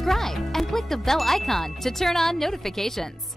subscribe and click the bell icon to turn on notifications.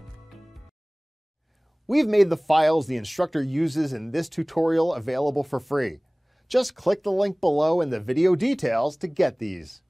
We've made the files the instructor uses in this tutorial available for free. Just click the link below in the video details to get these.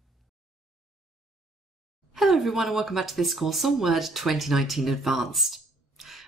Hello everyone and welcome back to this course on Word 2019 Advanced.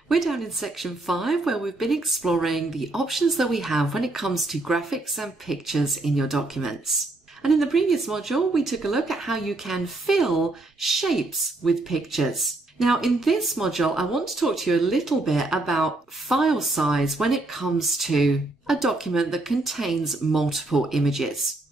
We're down in section 5 where we've been exploring the options that we have when it comes to graphics and pictures in your documents. And in the previous module we took a look at how you can fill shapes with pictures. Now in this module I want to talk to you a little bit about file size when it comes to a document that contains multiple images.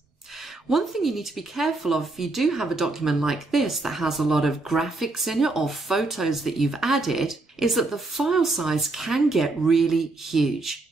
One thing you need to be careful of if you do have a document like this that has a lot of graphics in it or photos that you've added is that the file size can get really huge.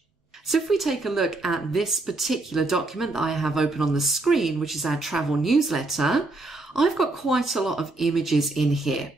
So if we take a look at this particular document that I have open on the screen, which is our travel newsletter, I've got quite a lot of images in here.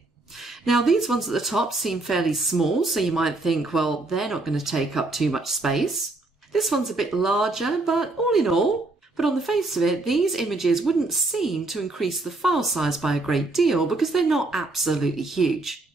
Now these ones at the top seem fairly small, so you might think, well, they're not going to take up too much space. This one's a bit larger, but all in all, but on the face of it, these images wouldn't seem to increase the file size by a great deal because they're not absolutely huge.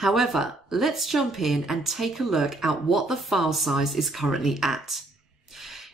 However, let's jump in and take a look at what the file size is currently at.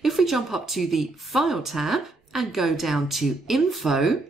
If we jump up to the File tab and go down to Info,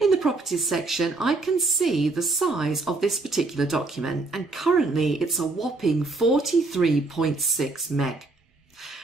in the Properties section, I can see the size of this particular document, and currently it's a whopping 43.6 meg.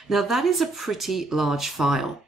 Now that is a pretty large file.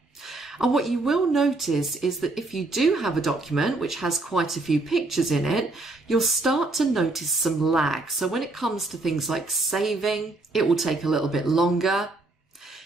And what you will notice is that if you do have a document which has quite a few pictures in it, you'll start to notice some lag. So when it comes to things like saving, it will take a little bit longer.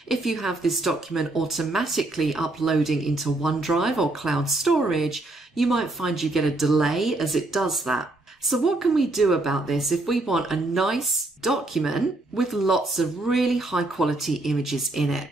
If you have this document automatically uploading into OneDrive or cloud storage, you might find you get a delay as it does that. So what can we do about this if we want a nice document with lots of really high quality images in it?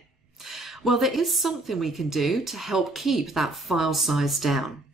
Well, there is something we can do to help keep that file size down.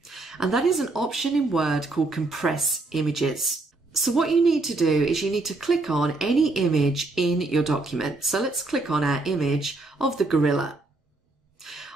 And that is an option in Word called Compress Images. So what you need to do is you need to click on any image in your document. So let's click on our image of the gorilla.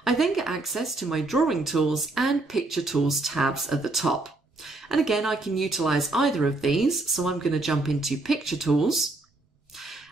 I then get access to my drawing tools and picture tools tabs at the top. And again, I can utilize either of these. So I'm going to jump into Picture Tools.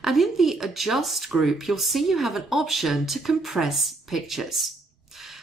And in the Adjust group, you'll see you have an option to compress pictures.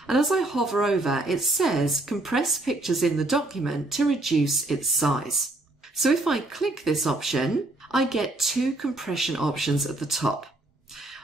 And as I hover over, it says compress pictures in the document to reduce its size. So if I click this option, I get two compression options at the top.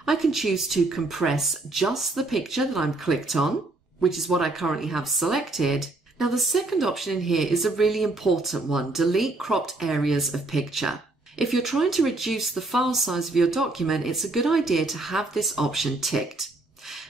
I can choose to compress just the picture that I'm clicked on, which is what I currently have selected, now the second option in here is a really important one, delete cropped areas of picture. If you're trying to reduce the file size of your document, it's a good idea to have this option ticked.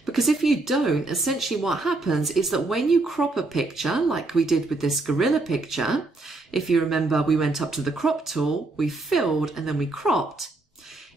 Because if you don't, essentially what happens is that when you crop a picture, like we did with this gorilla picture, if you remember we went up to the crop tool, we filled and then we cropped.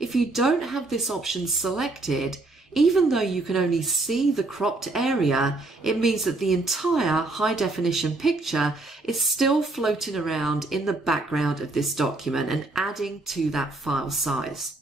If you don't have this option selected, even though you can only see the cropped area, it means that the entire high definition picture is still floating around in the background of this document and adding to that file size.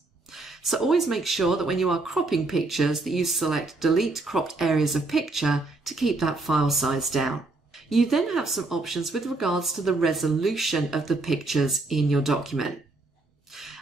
So always make sure that when you are cropping pictures that you select delete cropped areas of picture to keep that file size down. You then have some options with regards to the resolution of the pictures in your document.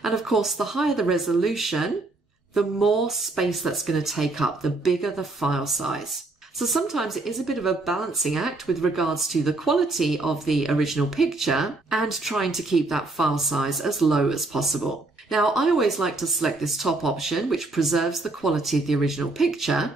And of course, the higher the resolution, the more space that's going to take up, the bigger the file size. So sometimes it is a bit of a balancing act with regards to the quality of the original picture and trying to keep that file size as low as possible. Now, I always like to select this top option, which preserves the quality of the original picture.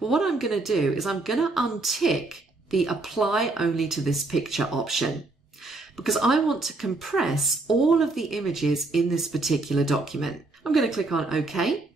But what I'm going to do is I'm going to untick the apply only to this picture option because I want to compress all of the images in this particular document. I'm going to click on OK.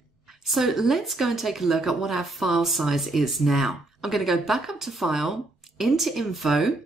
So let's go and take a look at what our file size is now. I'm going to go back up to File, into Info,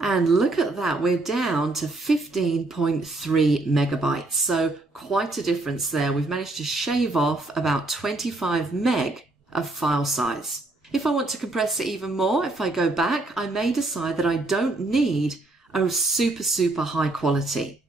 and look at that, we're down to 15.3 megabytes. So quite a difference there. We've managed to shave off about 25 meg of file size. If I want to compress it even more, if I go back, I may decide that I don't need a super, super high quality.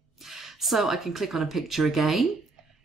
So I can click on a picture again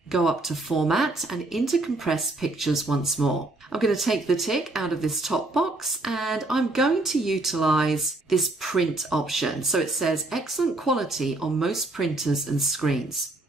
go up to Format and into Compress Pictures once more. I'm going to take the tick out of this top box and I'm going to utilize this print option. So it says excellent quality on most printers and screens.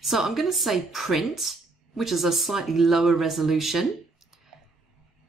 So I'm going to say print, which is a slightly lower resolution.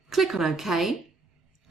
Click on OK.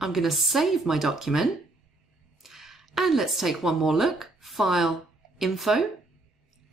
I'm going to save my document. And let's take one more look. File, Info,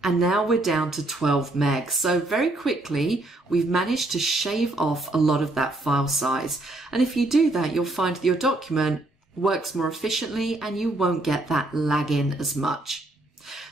and now we're down to 12 meg. So very quickly, we've managed to shave off a lot of that file size. And if you do that, you'll find that your document works more efficiently and you won't get that lag in as much.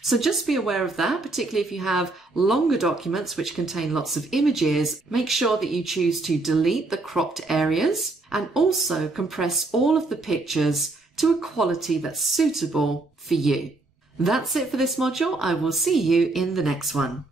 So just be aware of that, particularly if you have longer documents which contain lots of images, make sure that you choose to delete the cropped areas and also compress all of the pictures to a quality that's suitable for you. That's it for this module. I will see you in the next one.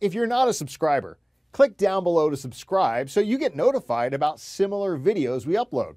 If you're not a subscriber, click down below to subscribe so you get notified about similar videos we upload.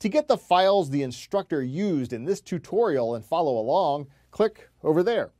To get the files the instructor used in this tutorial and follow along, click over there.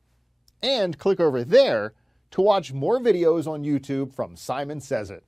And click over there to watch more videos on YouTube from Simon Sez IT.